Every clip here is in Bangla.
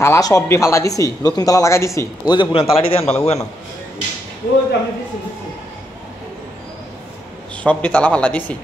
তালা সব দিয়ে ফালা দিছি, নতুন তালা লাগাই দিছি। ওই যে পুরান তালাটি দেন ভালো, ওই না? সব দিয়ে তালা ফালা দিছি।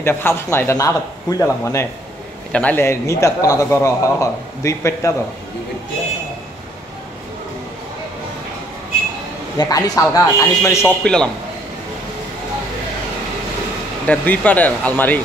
এটা ফালা না, এটা না খুইলাম মানে। এটা নাইলে নিতাত না তো গর হ হ দুই পেটটা? কানিস হালকা কানিস মানে সব খুইলাম এটা দুই পাটের আলমারি।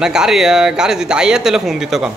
না গাড়ি গাড়ি দিতে আইয়া তেলে ফোন দিত কম।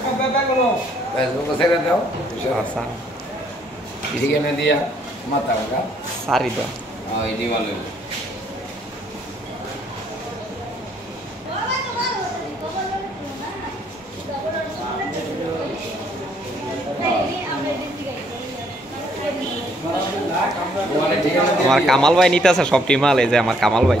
Boleh dia আমার কামাল ভাই নিতে আছে সব টিমাল এই যে আমার কামাল ভাই।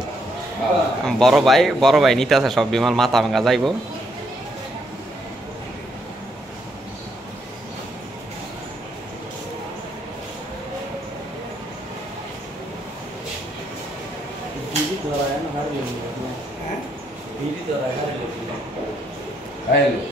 বড় ভাই বড় ভাই নিতে আছে সব বিমাল মাথা ভাঙা যাইব। है।